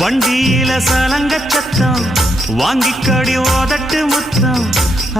வண்டியில சலங்க சத்தம் வாங்கிக்கடி ஓதட்டு முத்தம்.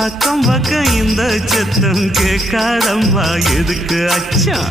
அக்கம் பக்கம் இந்த சத்தம் கேட்காதம்மா எதுக்கு அச்சம்?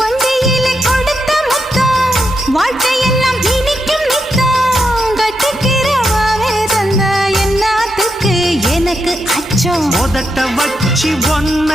வண்டியிலே கொடுத்த முத்தம் வாழ்க்கையெல்லாம் இனிக்கும் நித்தம். கட்டுக்கிறவாவே தந்த என்னாத்துக்கு எனக்கு அச்சம்? மோதட்ட வச்சு ஒன்ன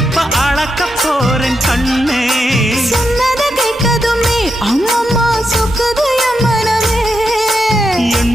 இப்ப அளக்க போறேன் கண்ணே.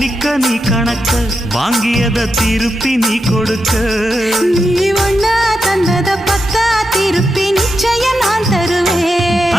எண்ணிக்க நீ கணக்க வாங்கியத திருப்பி நீ கொடுக்க. நீ ஒண்ணா தந்தத பத்தா திருப்பி நிச்சயம் நான் தருவேன்.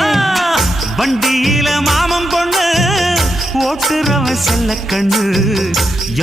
வண்டியில மாமன் பொண்ணு ஓட்டுறவன் செல்ல கண்ணு.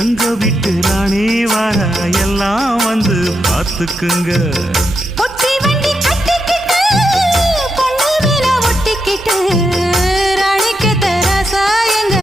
எங்க வீட்டு ராணி வாரா எல்லாம் வந்து பார்த்துக்குங்க.